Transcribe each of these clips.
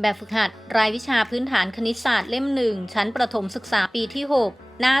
แบบฝึกหัด รายวิชาพื้นฐานคณิตศาสตร์เล่มหนึ่งชั้นประถมศึกษาปีที่ 6 หน้า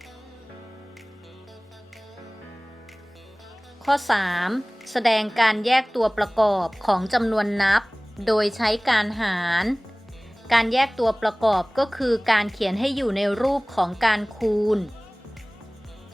14 ข้อ 3 แสดงการแยกตัวประกอบของจำนวนนับ โดยใช้การหาร การแยกตัวประกอบก็คือการเขียนให้อยู่ในรูปของการคูณ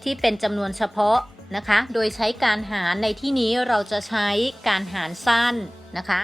ที่เป็นจำนวนเฉพาะนะคะ โดยใช้การหารในที่นี้เราจะใช้การหารสั้นนะคะ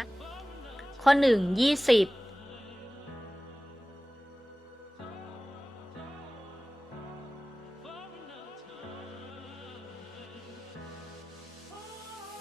ข้อ1 20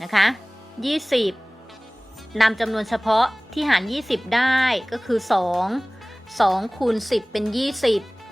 นะคะ20นำจำนวนเฉพาะที่หาร20ได้ก็คือ2 2คูณ10เป็น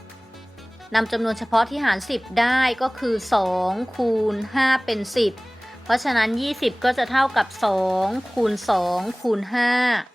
20นำจำนวนเฉพาะที่หาร 10 ได้ก็คือ 2 คูณ 5 เป็น 10 เพราะฉะนั้น 20 ก็จะเท่ากับ 2 คูณ 2 คูณ 5